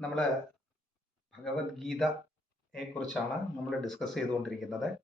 നമ്മൾ ഭഗവത്ഗീതയെ കുറിച്ചാണ് നമ്മൾ ഡിസ്കസ് ചെയ്തുകൊണ്ടിരിക്കുന്നത്.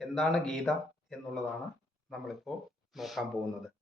എന്താണ് ഗീത എന്നുള്ളതാണ് നമ്മളിപ്പോൾ നോക്കാൻ പോകുന്നത്.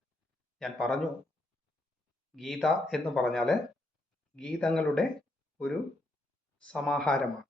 ഞാൻ പറഞ്ഞു ഗീത എന്ന് പറഞ്ഞാൽ ഗീതങ്ങളുടെ ഒരു സമാഹാരമാണ്.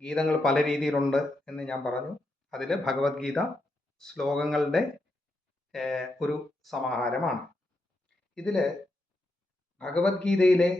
ഗീതങ്ങൾ പല രീതിയിലുണ്ട് എന്ന് ഞാൻ പറഞ്ഞു. അതിൽ ഭഗവത്ഗീത ശ്ലോകങ്ങളുടെ ഒരു സമാഹാരമാണ്. ഇതിൽ ഭഗവത്ഗീതയിലെ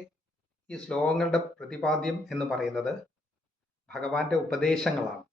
ഈ ശ്ലോകങ്ങളുടെ പ്രതിപാദ്യം എന്ന് പറയുന്നത് ഭഗവാന്റെ ഉപദേശങ്ങളാണ്.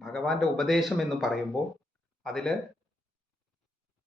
ഭഗവാന്റെ ഉപദേശം എന്ന് പറയുമ്പോൾ അതിൽ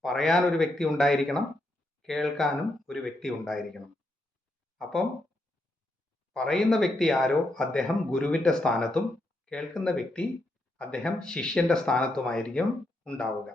പറയാൻ ഒരു വ്യക്തി ഉണ്ടായിരിക്കണം കേൾക്കാനും ഒരു വ്യക്തി ഉണ്ടായിരിക്കണം. അപ്പം പറയുന്ന വ്യക്തി ആരോ അദ്ദേഹം ഗുരുവിന്റെ സ്ഥാനത്തും കേൾക്കുന്ന വ്യക്തി അദ്ദേഹം ശിഷ്യന്റെ സ്ഥാനത്തുമായിരിക്കും ഉണ്ടാവുക.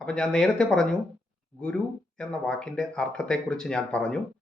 അപ്പം ഞാൻ നേരത്തെ പറഞ്ഞു ഗുരു എന്ന വാക്കിന്റെ അർത്ഥത്തെക്കുറിച്ച് ഞാൻ പറഞ്ഞു.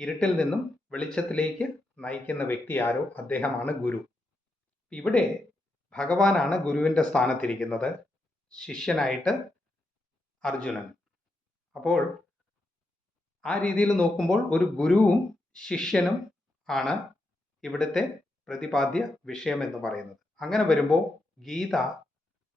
ഇരുട്ടിൽ നിന്നും വെളിച്ചത്തിലേക്ക് നയിക്കുന്ന വ്യക്തി ആരോ അദ്ദേഹമാണ് ഗുരു. ഇവിടെ ഭഗവാനാണ് ഗുരുവിന്റെ സ്ഥാനത്തിരിക്കുന്നത് ശിഷ്യനായിട്ട് അർജുനൻ. അപ്പോൾ ആ രീതിയിൽ നോക്കുമ്പോൾ ഒരു ഗുരുവും ശിഷ്യനും ആണ് ഇവിടുത്തെ പ്രതിപാദ്യ വിഷയം എന്ന് പറയുന്നത്. അങ്ങനെ വരുമ്പോൾ ഗീത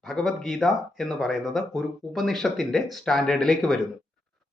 ഭഗവത്ഗീത എന്ന് പറയുന്നത് ഒരു ഉപനിഷത്തിന്റെ സ്റ്റാൻഡേർഡിലേക്ക് വരുന്നു.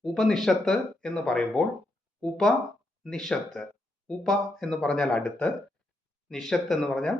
ഉപനിഷത്ത് എന്ന് പറയുമ്പോൾ ഉപനിഷത്ത്. ഉപ എന്ന് പറഞ്ഞാൽ അടുത്ത് നിഷത്ത് എന്ന് പറഞ്ഞാൽ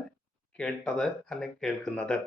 കേട്ടത് അല്ലെങ്കിൽ കേൾക്കുന്നത്.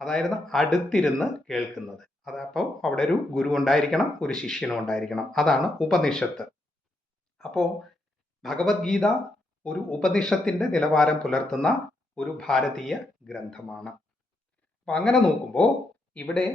അതായിരുന്നു അടുത്തിരുന്ന് കേൾക്കുന്നത്. അപ്പോൾ അവിടെ ഒരു ഗുരു ഉണ്ടായിരിക്കണം ഒരു ശിഷ്യനും ഉണ്ടായിരിക്കണം. അതാണ് ഉപനിഷത്ത്. അപ്പോൾ ഭഗവത്ഗീത ഒരു ഉപനിഷത്തിന്റെ നിലവാരം പുലർത്തുന്ന ഒരു ഭാരതീയ ഗ്രന്ഥമാണ്. അപ്പം അങ്ങനെ നോക്കുമ്പോൾ ഇവിടെ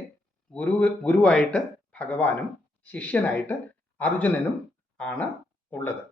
ഗുരു ഗുരുവായിട്ട് ഭഗവാനും ശിഷ്യനായിട്ട് അർജുനനും ആണ് ഉള്ളത്.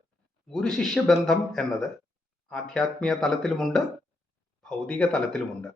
ഗുരുശിഷ്യ ബന്ധം എന്നത് ആധ്യാത്മിക തലത്തിലുമുണ്ട് ഭൗതിക തലത്തിലുമുണ്ട്.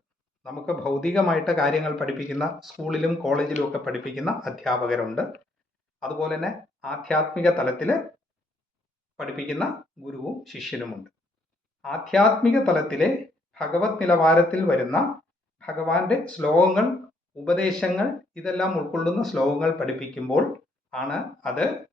നമുക്ക് ഭൗതികമായിട്ട് കാര്യങ്ങൾ പഠിപ്പിക്കുന്ന സ്കൂളിലും കോളേജിലും ഒക്കെ പഠിപ്പിക്കുന്ന അധ്യാപകരുണ്ട്. അതുപോലെ തന്നെ ആധ്യാത്മിക തലത്തിൽ പഠിപ്പിക്കുന്ന ഗുരുവും ശിഷ്യനുമുണ്ട്. ആധ്യാത്മിക തലത്തിലെ ഭഗവത് നിലവാരത്തിൽ വരുന്ന ഭഗവാന്റെ ശ്ലോകങ്ങൾ ഉപദേശങ്ങൾ ഇതെല്ലാം ഉൾക്കൊള്ളുന്ന ശ്ലോകങ്ങൾ പഠിപ്പിക്കുമ്പോൾ ആണ് അത്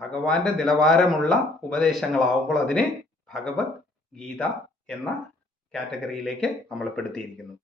ഭഗവാന്റെ നിലവാരമുള്ള ഉപദേശങ്ങളാവുമ്പോൾ അതിനെ ഭഗവത് ഗീത എന്ന കാറ്റഗറിയിലേക്ക് നമ്മൾ പെടുത്തിയിരിക്കുന്നു.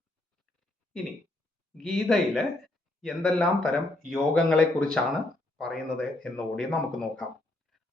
ഇനി ഗീതയിൽ എന്തെല്ലാം തരം യോഗങ്ങളെ കുറിച്ചാണ് പറയുന്നത് എന്നുകൂടി നമുക്ക് നോക്കാം.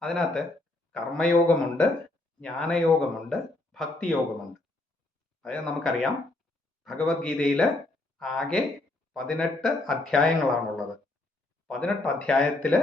അതിനകത്ത് കർമ്മയോഗമുണ്ട് ജ്ഞാനയോഗമുണ്ട് ഭക്തിയോഗമുണ്ട്. അതായത് നമുക്കറിയാം. ഭഗവത്ഗീതയിൽ ആകെ പതിനെട്ട് അധ്യായങ്ങളാണുള്ളത്. പതിനെട്ട് അധ്യായത്തിൽ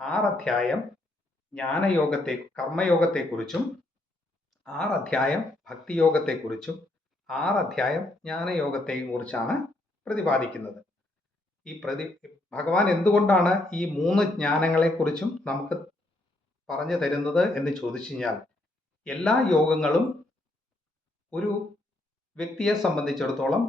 ആറ് അധ്യായം ജ്ഞാനയോഗത്തെ കർമ്മയോഗത്തെക്കുറിച്ചും ആറ് അധ്യായം ഭക്തിയോഗത്തെക്കുറിച്ചും ആറ് അധ്യായം ജ്ഞാനയോഗത്തെയും കുറിച്ചാണ് പ്രതിപാദിക്കുന്നത്. ഈ പ്രതി ഭഗവാൻ എന്തുകൊണ്ടാണ് ഈ മൂന്ന് ജ്ഞാനങ്ങളെക്കുറിച്ചും നമുക്ക് പറഞ്ഞു തരുന്നത് എന്ന് ചോദിച്ചു കഴിഞ്ഞാൽ എല്ലാ യോഗങ്ങളും ഒരു വ്യക്തിയെ സംബന്ധിച്ചിടത്തോളം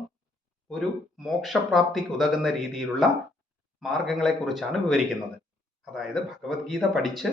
ഒരു മോക്ഷപ്രാപ്തിക്ക് ഉതകുന്ന രീതിയിലുള്ള മാർഗങ്ങളെക്കുറിച്ചാണ് വിവരിക്കുന്നത്. അതായത് ഭഗവത്ഗീത പഠിച്ച്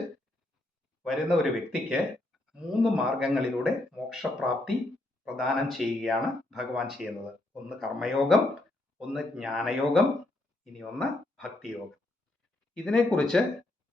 വരുന്ന ഒരു വ്യക്തിക്ക് മൂന്ന് മാർഗങ്ങളിലൂടെ മോക്ഷപ്രാപ്തി പ്രദാനം ചെയ്യുകയാണ് ഭഗവാൻ ചെയ്യുന്നത്. ഒന്ന് കർമ്മയോഗം ഒന്ന് ജ്ഞാനയോഗം ഇനി ഒന്ന് ഭക്തിയോഗം. ഇതിനെക്കുറിച്ച്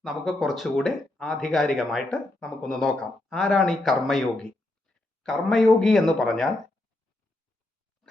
നമുക്ക് കുറച്ചുകൂടെ ആധികാരികമായിട്ട് നമുക്കൊന്ന് നോക്കാം. ആരാണ് ഈ കർമ്മയോഗി? കർമ്മയോഗി എന്ന് പറഞ്ഞാൽ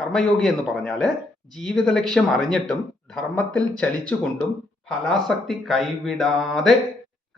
കർമ്മയോഗി എന്ന് പറഞ്ഞാൽ ജീവിത ലക്ഷ്യം അറിഞ്ഞിട്ടും ധർമ്മത്തിൽ ചലിച്ചുകൊണ്ടും ഫലാസക്തി കൈവിടാതെ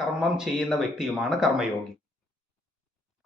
കർമ്മം ചെയ്യുന്ന വ്യക്തിയുമാണ് കർമ്മയോഗി.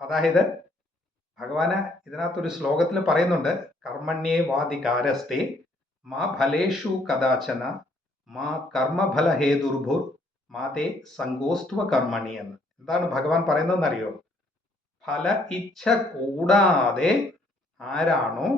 അതായത് ഭഗവാന് ഇതിനകത്തൊരു ശ്ലോകത്തിൽ പറയുന്നുണ്ട് കർമ്മണ്യേ വാധികാരസ്തേ മാ ഫലേഷു കഥാചന മാ കർമ്മഫല ഹേതുർഭുർ മാതേ സങ്കോസ്ത്വ കർമ്മണി എന്ന്. എന്താണ് ഭഗവാൻ പറയുന്നതെന്നറിയോ? ഫല ഇച്ഛ കൂടാതെ ആരാണോ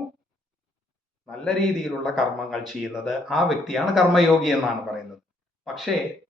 നല്ല രീതിയിലുള്ള കർമ്മങ്ങൾ ചെയ്യുന്നത് ആ വ്യക്തിയാണ് കർമ്മയോഗി എന്നാണ് പറയുന്നത്. പക്ഷേ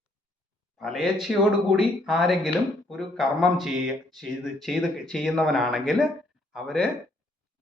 ഫലേച്ഛയോടുകൂടി ആരെങ്കിലും ഒരു കർമ്മം ചെയ്യ ചെയ്ത് ചെയ്ത് ചെയ്യുന്നവനാണെങ്കിൽ അവർ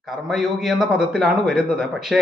കർമ്മയോഗി എന്ന പദത്തിലാണ് വരുന്നത്. പക്ഷേ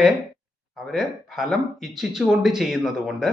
അവർ ഫലം ഇച്ഛിച്ചുകൊണ്ട് ചെയ്യുന്നത് കൊണ്ട്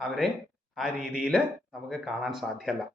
അവരെ ആ രീതിയിൽ നമുക്ക് കാണാൻ സാധ്യമല്ല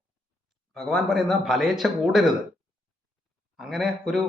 ഭഗവാൻ പറയുന്ന ഫലേച്ഛ കൂടരുത്. അങ്ങനെ ഒരു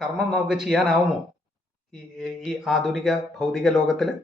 കർമ്മം നമുക്ക് ചെയ്യാനാവുമോ? ഈ ഈ ആധുനിക ഭൗതിക ലോകത്തിൽ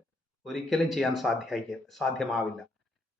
ഒരിക്കലും ചെയ്യാൻ സാധ്യ സാധ്യമാവില്ല.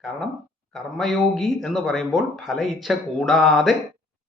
കാരണം കർമ്മയോഗി എന്ന് പറയുമ്പോൾ ഫല ഇച്ഛ കൂടാതെ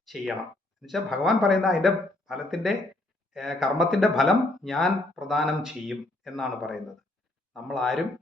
ചെയ്യണം. എന്നുവെച്ചാൽ ഭഗവാൻ പറയുന്ന അതിന്റെ ഫലത്തിന്റെ കർമ്മത്തിന്റെ ഫലം ഞാൻ പ്രദാനം ചെയ്യും എന്നാണ് പറയുന്നത്. നമ്മളാരും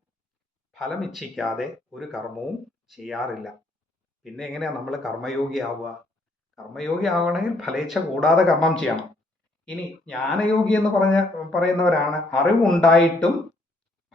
ഫലം ഇച്ഛിക്കാതെ ഒരു കർമ്മവും ചെയ്യാറില്ല. പിന്നെ എങ്ങനെയാണ് നമ്മൾ കർമ്മയോഗി ആവുക? കർമ്മയോഗി ആവണമെങ്കിൽ ഫലേച്ഛ കൂടാതെ കർമ്മം ചെയ്യണം. ഇനി ജ്ഞാനയോഗി എന്ന് പറഞ്ഞ പറയുന്നവരാണ് അറിവുണ്ടായിട്ടും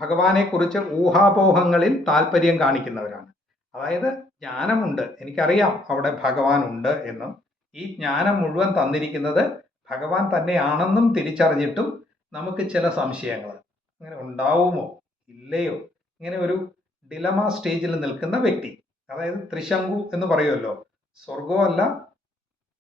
ഭഗവാനെ കുറിച്ച് ഊഹാപോഹങ്ങളിൽ താല്പര്യം കാണിക്കുന്നവരാണ്. അതായത് ജ്ഞാനമുണ്ട്. എനിക്കറിയാം അവിടെ ഭഗവാൻ ഉണ്ട് എന്നും. ഈ ജ്ഞാനം മുഴുവൻ തന്നിരിക്കുന്നത് ഭഗവാൻ തന്നെയാണെന്നും തിരിച്ചറിഞ്ഞിട്ടും നമുക്ക് ചില സംശയങ്ങൾ. അങ്ങനെ ഉണ്ടാവുമോ? ഇല്ലയോ? ഇങ്ങനെ ഒരു ഡിലമ സ്റ്റേജിൽ നിൽക്കുന്ന വ്യക്തി അതായത് ത്രിശങ്കു എന്ന് പറയുമല്ലോ. സ്വർഗവുമല്ല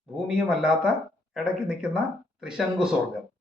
ഭൂമിയുമല്ലാത്ത ഇടയ്ക്ക് നിൽക്കുന്ന ത്രിശങ്കു സ്വർഗം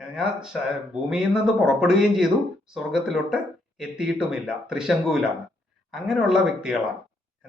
ഞാൻ ഭൂമിയിൽ നിന്ന് പുറപ്പെടുകയും ചെയ്തു. സ്വർഗത്തിലോട്ട് എത്തിയിട്ടുമില്ല. ത്രിശങ്കുവിലാണ്. അങ്ങനെയുള്ള വ്യക്തികളാണ്.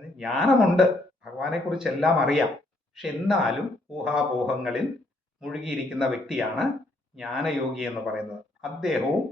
ജ്ഞാനമുണ്ട്. ഭഗവാനെ കുറിച്ച് എല്ലാം അറിയാം. പക്ഷെ എന്നാലും ഊഹാപോഹങ്ങളിൽ മുഴുകിയിരിക്കുന്ന വ്യക്തിയാണ് ജ്ഞാനയോഗി എന്ന് പറയുന്നത്. അദ്ദേഹവും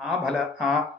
ആ ഫല ആ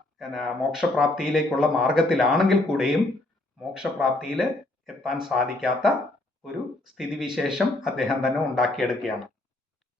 മോക്ഷപ്രാപ്തിയിലേക്കുള്ള മാർഗത്തിലാണെങ്കിൽ കൂടെയും മോക്ഷപ്രാപ്തിയിൽ എത്താൻ സാധിക്കാത്ത ഒരു സ്ഥിതിവിശേഷം അദ്ദേഹം തന്നെ ഉണ്ടാക്കിയെടുക്കുകയാണ്.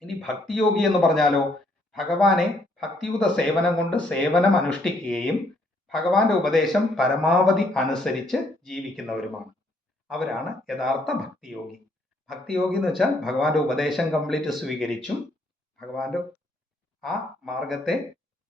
ഇനി ഭക്തിയോഗി എന്ന് പറഞ്ഞാലോ? ഭഗവാനെ ഭക്തിയുത സേവനം കൊണ്ട് സേവനം അനുഷ്ഠിക്കുകയും ഭഗവാന്റെ ഉപദേശം പരമാവധി അനുസരിച്ച് ജീവിക്കുന്നവരുമാണ്. അവരാണ് യഥാർത്ഥ ഭക്തിയോഗി. ഭക്തിയോഗി എന്ന് വെച്ചാൽ ഭഗവാന്റെ ഉപദേശം കംപ്ലീറ്റ് സ്വീകരിച്ചും ഭഗവാന്റെ ആ മാർഗത്തെ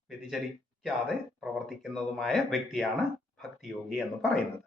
വ്യതിചരിക്കാതെ പ്രവർത്തിക്കുന്നതുമായ വ്യക്തിയാണ് ഭക്തിയോഗി എന്ന് പറയുന്നത്.